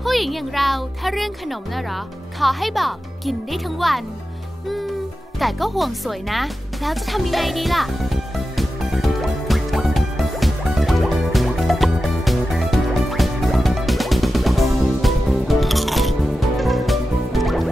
ผู้หญิงอย่างเราถ้าเรื่องขนมนะหรอ ขอให้บอกกินได้ทั้งวัน อืม แต่ก็ห่วงสวยนะ แล้วจะทำยังไงดีล่ะ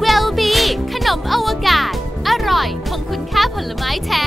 เวลบีขนมอวกาศ อร่อยคงคุณค่าผลไม้แท้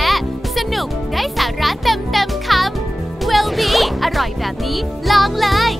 สนุกได้สาระเต็มเต็มคำเวลบีอร่อยแบบนี้ลองเลย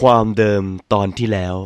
ความเดิมตอนที่แล้ว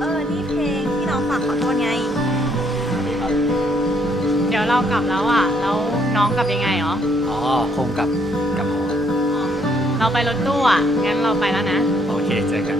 เออ นี่เพลงที่น้องฝากขอโทษไง เดี๋ยวเรากลับแล้วอะ แล้วน้องกลับยังไงเหรอ อ๋อคงกับกับหมออ๋อเราไปรถตู้อะ งั้นเราไปแล้วนะ โอเคเจอกัน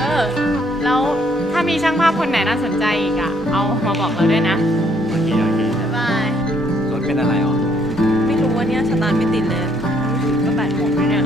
เออ แล้วถ้ามีช่างภาพคนไหนน่าสนใจอีกอะ เอามาบอกเราด้วยนะ โอเคโอเคบ๊ายบาย รถเป็นอะไรอ๋อ ไม่รู้ว่าเนี่ยสตาร์ทไม่ติดเลยมือถือ ก็แบตหมดด้วยเนี่ย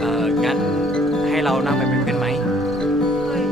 เอองั้นให้เรานั่งไปเป็นเพื่อนไหมเฮ้ย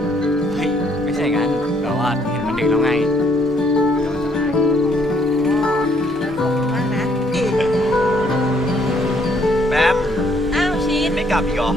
เฮ้ยไม่ใช่งั้นแบบว่าเห็นมันดึกแล้วไงเดี๋ยวมันจะมาอ๋อเออขอบคุณมากนะแบมอ้าวชีนไม่กลับอีกเหรอ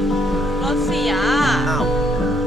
รถเสียอ้าว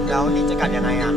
แล้วนี่จะกลับยังไงอะ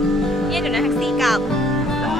เนี่ยเดี๋ยวนะแท็กซี่กลับหรอ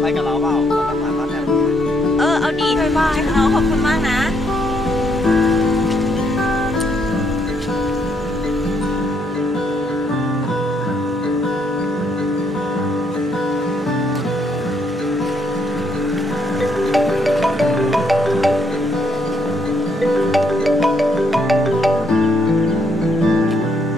ไปกับเราเปล่าเราต้องผ่านบ้านแบมนี่นะเออเอาดีบายบายเราขอบคุณมากนะ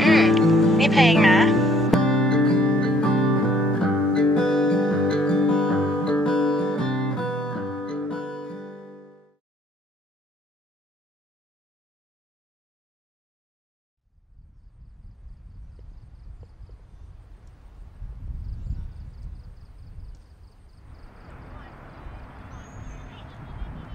อืม นี่เพลงนะ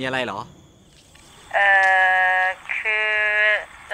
มีอะไรเหรอ เออคือ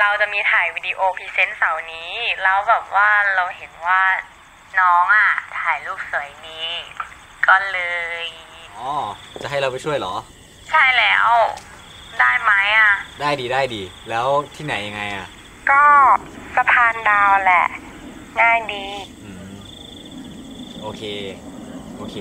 เราจะมีถ่ายวิดีโอ present เสาร์นี้ แล้วแบบว่าเราเห็นว่าน้องอะ ถ่ายรูปสวยนี้ ก็เลย อ๋อ จะให้เราไปช่วยเหรอ ใช่แล้ว ได้ไหมอะ ได้ดีได้ดี แล้วที่ไหนยังไงอะ ก็สะพานดาวแหละ ง่ายดี อืม โอเค โอเค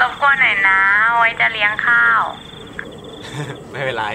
รบกวนหน่อยนะ ไว้จะเลี้ยงข้าว ไม่เป็นไร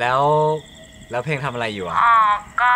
แล้วแล้วเพลงทำอะไรอยู่อะ อ๋อ ก็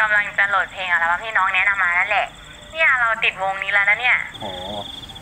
กำลังจะโหลดเพลงอัลบั้มที่น้องแนะนำมานั่นแหละ เนี่ยเราติดวงนี้แล้วนะเนี่ย โห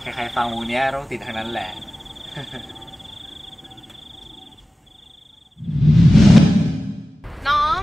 ใครๆฟังวงเนี้ยต้องติดทางนั้นแหละ น้อง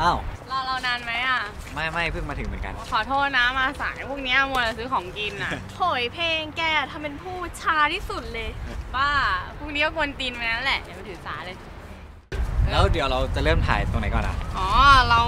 อ้าว รอเรานานไหมอะ ไม่ไม่เพิ่งมาถึงเหมือนกัน ขอโทษนะมาสายพวกเนี้ยมัวแต่ซื้อของกินอะโถยเพลงแกทำเป็นผู้ชาที่สุดเลย บ้าพวกนี้ก็กวนตีนไปนั่นแหละอย่าไปถือสาเลย แล้วเดี๋ยวเราจะเริ่มถ่ายตรงไหนก่อนอะ อ๋อเรา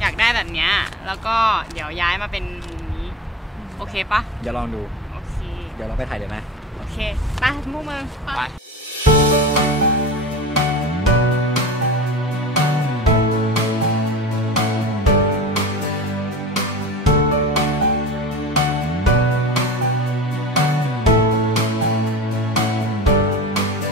อยากได้แบบเนี้ยแล้วก็เดี๋ยวย้ายมาเป็นมุมนี้ โอเคปะเดี๋ยวลองดู โอเค เดี๋ยวเราไปถ่ายเลยไหมโอเคไปพวกมึงไป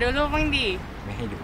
ดูรูปบ้างดิ ไม่ให้ดู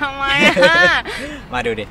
ทำไมอะมาดูดิ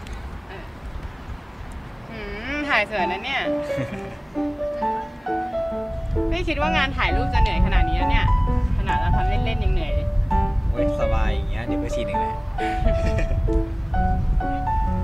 อืมถ่ายสวยนะเนี่ย ไม่คิดว่างานถ่ายรูปจะเหนื่อยขนาดนี้แล้วเนี่ย ขนาดเราทำเล่นๆยังเหนื่อยเลยโอ้ยสบายอย่างเงี้ยเดี๋ยวก็ชินเองแหละ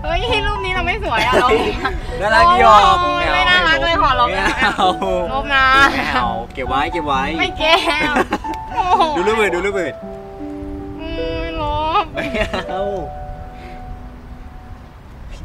เฮ้ยรูปนี้เราไม่สวยอะลบ น่ารักดีออกโยไม่น่ารักเลยขอลบไม่นะเอาลบนะ ไม่เอาเก็บไว้เก็บไว้ ไม่แก้วโอ้โห ดูรูปมือดูรูปมืออืมลบ ไม่เอา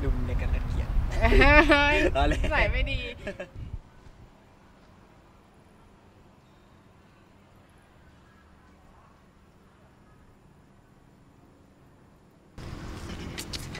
ดูในกันเกียดเฮ้ยล้อเล่นใส่ไม่ดี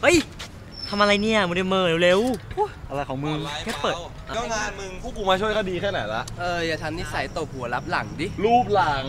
เฮ้ย ทำอะไรเนี่ยโมเดลเมอร์เร็วอะไรของมึงแค่เปิดก็งานมึงพวกกูมาช่วยก็ดีแค่ไหนละเอออย่าทำนิสัยตบหัวรับหลังดิรูปหลัง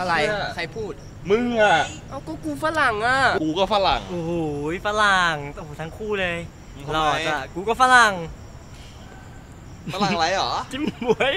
อะไรเชี่ยใครพูด มึงอะเอาก็กูฝรั่งอะกูก็ฝรั่งโอ้โหฝรั่งโอ้โหทั้งคู่เลยมึงหล่อทำไมจ้ะกูก็ฝรั่งฝรั่งไรเหรอจิ้มหมวย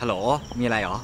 ฮัลโหล มีอะไรเหรอ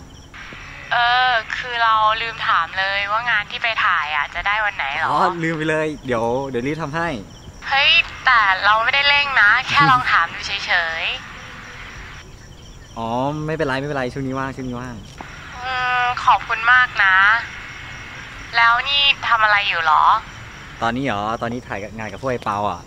เออ คือเราลืมถามเลยว่างานที่ไปถ่ายอะจะได้วันไหนเหรอ๋ออลืมไปเลย เดี๋ยว เดี๋ยวรีบทำให้ เฮ้ย แต่เราไม่ได้เร่งนะ แค่ลองถามดูเฉยอ๋อ ไม่เป็นไร ไม่เป็นไร ช่วงนี้ว่าง ช่วงนี้ว่างๆอืม ขอบคุณมากนะ แล้วนี่ทำอะไรอยู่เหรอ ตอนนี้เหรอ ตอนนี้ถ่ายงานกับพวกไอ้เปาอะ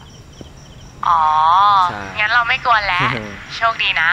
อ๋อใช่งั้นเราไม่กวนแล้ว โชคดีนะ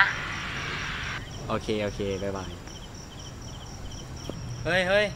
โอเค โอเคบ๊ายบาย เฮ้ยเฮ้ย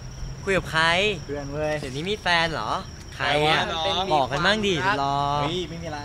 คุยกับใคร เพื่อนเว้ย เดี๋ยวนี้มีแฟนเหรอ ใครใครอะวะน้องบอกกันบ้างดิรอ เฮ้ยไม่มีอะไร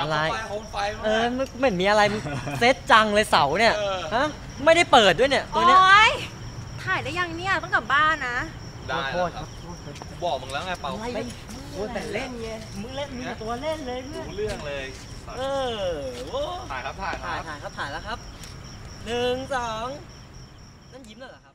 อะไรโคมไฟเออไม่ไม่เห็นมีอะไรมึงเซตจังเลยเสาเนี่ยเออฮะ ไม่ได้เปิดด้วยเนี่ย ตัวเนี้ย โอ๊ยถ่ายได้ยังเนี่ยต้องกลับบ้านนะ ได้โทษครับบอกมึงแล้วไงเปาอะไรโอ้แต่เล่นไงมึงเล่นมีแต่ตัวเล่นเลยเพื่อนรู้เรื่องเลย เออโอ้ถ่ายครับถ่ายคถ่ายรับถ่ายครับถ่ายแล้วครับ หนึ่งสองนั่นยิ้มแล้วเหรอครับ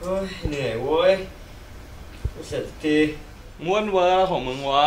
เฮ้ยเหนื่อยเว้ยเสร็จทีม้วนเวอร์อะไรของมึงวะ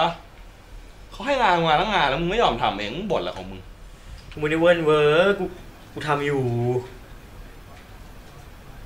เขาให้งานมาทั้งงานแล้วมึงไม่ยอมทำเองมึงบ่นอะไรของมึง กูไม่ได้เวิร์นเวอร์กูกูทำอยู่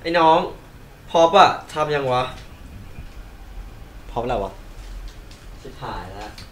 ไอ้น้องพอปอะทำยังวะ พร้อมแล้ววะ ชิบหายแล้วเ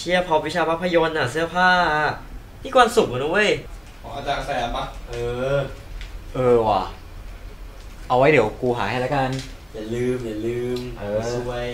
ชี่ยพอวิชาภาพยนตร์อะเสื้อผ้าอะนี่กวนสุกร์นะเว้ย ของอาจารย์แซมปะเออ เออว่ะ เอาไว้เดี๋ยวกูหาให้แล้วกัน อย่าลืม อย่าลืมเออ สวย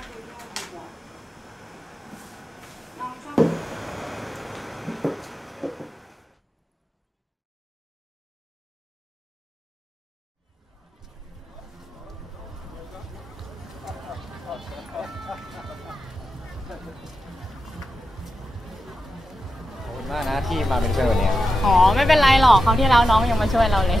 ากนะที่มาเป็นเพื่อนวันนี้ อ๋อ ไม่เป็นไรหรอกเขาวที่แล้วน้องยังมาช่วยเราเลย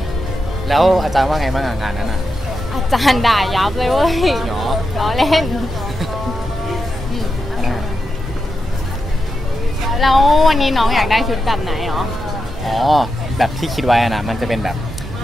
แล้วอาจารย์ว่าไงบ้างอะงานนั้นอะอาจารย์ด่ายับเลยเว้ยหรอล้อเล่น แล้ววันนี้น้องอยากได้ชุดแบบไหนหรอ อ๋อ แบบที่คิดไว้อะนะ มันจะเป็นแบบ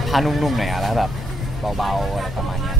ผ้านุ่มๆหน่อยอะแล้วแบบเบาๆอะไรประมาณเนี้ย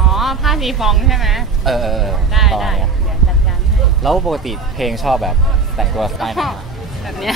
อ๋อ ผ้าสีฟองใช่ไหม เออเออเออได้ประได้มาณเนี้ยเดี๋ยวจัดการให้ แล้วปกติเพลงชอบแบบแต่งตัวสไตล์ไหนอะ แบบเนี้ย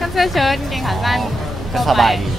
ก็เสื้อเชิ้ตกางเกงขาสั้นก็ทั่วไปสบายดี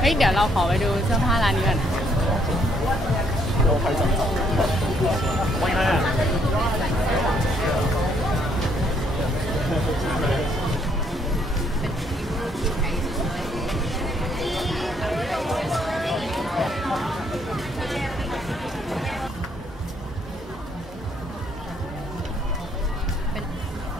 เฮ้ย เดี๋ยวเราขอไปดูเสื้อผ้าร้านนี้ก่อนนะน้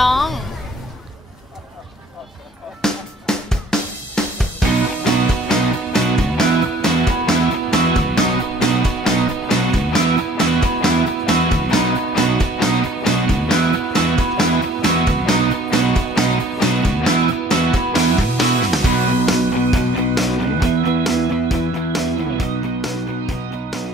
น้อง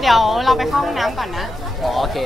เดี๋ยวเราไปเข้าห้องน้ำก่อนนะอ๋อโอเค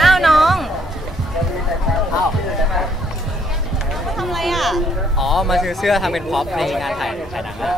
อ้าวน้องอ้าวทำอะไรอะ อ๋อ มาซื้อเสื้อทำเป็นพ็อปในงานถ่ายถ่ายหนังอะ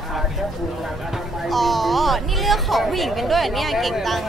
อ๋อ นี่เลือกของผู้หญิงเป็นด้วยเหรอเนี่ยเก่งจัง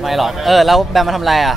ไม่หรอก เออ แล้วแบมมาทำอะไรอะ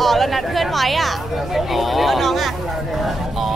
อ๋อแล้วนัดเพื่อนไว้อะอ๋อ แล้วน้องอะ อ๋อ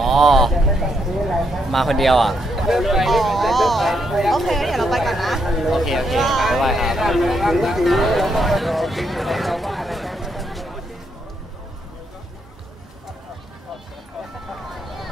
มาคนเดียวอะอ๋อโอเคงั้นเดี๋ยวเราไปก่อนนะ โอเค โอเคบ๊ายบายครับ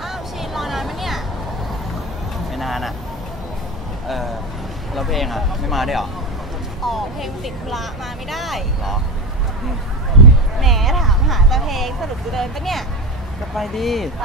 อ้าวชีนรอนานไหมเนี่ย ไม่นานอะ เออแล้วเพลงอะ ไม่มาด้วยเหรออ๋อ เพลงติดธุระมาไม่ได้ หรอแหมถามหาแต่เพลงสรุปจะเดินปะเนี่ย ก็ไปดิ ไป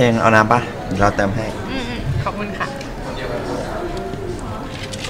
เพลงเอาน้ำปะเดี๋ยวเราเติมให้ อืมๆขอบคุณค่ะ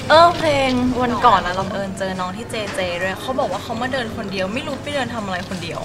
เออเพลงวันก่อนนะเราเอิญเจอน้องที่เจเจด้วยเขาบอกว่าเขามาเดินคนเดียว ไม่รู้ไปเดินทำอะไรคนเดียว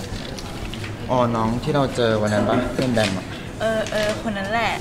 อ๋อ น้องที่เราเจอวันนั้นปะเพื่อนแบมอะเออเออคนนั้นแหละ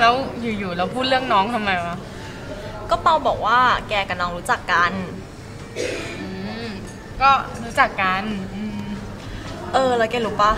แล้วอยู่ๆเราพูดเรื่องน้องทำไมวะก็เปาบอกว่าแกกับน้องรู้จักกัน อืมก็รู้จักกันอืม เออแล้วแกรู้ปะ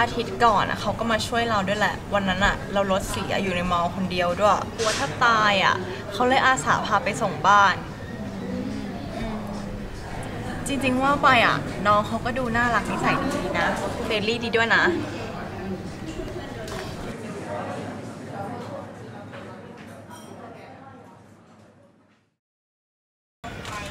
อาทิตย์ก่อนอะเขาก็มาช่วยเราด้วยแหละ วันนั้นอะ เรารถเสียอยู่ในมอคนเดียวด้วยกลัวแทบตายอะเขาเลยอาสาพาไปส่งบ้าน จริงๆว่าไปอะ น้องเขาก็ดูน่ารักนิสัยดีนะ friendly ดีด้วยนะ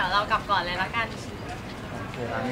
ดี๋ยวเรากลับก่อนเลยละกัน คือร้าน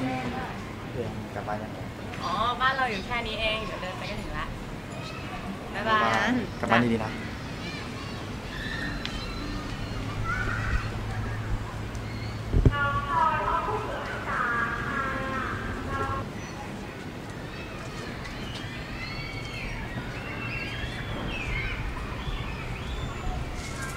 เพลงกลับบ้านยังไงอ๋อ บ้านเราอยู่แค่นี้เอง เดี๋ยวเดินไปก็ถึงละบ๊ายบาย กลับบ้านดีๆนะ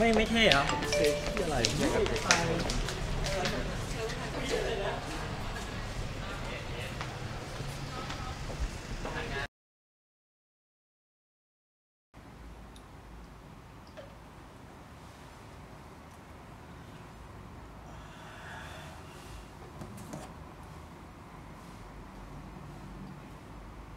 ไม่ไม่เท่เหรอฮัล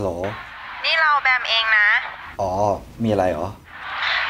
ฮัลโหล นี่เราแบมเองนะ อ๋อ มีอะไรเหรอ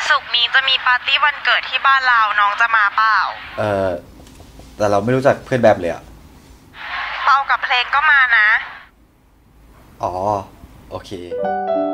สุกร์นี้จะมีปาร์ตี้วันเกิดที่บ้านเราน้องจะมาเปล่า เออ แต่เราไม่รู้จักเพื่อนแบบเลยอะเปากับเพลงก็มานะ อ๋อ โอเคบ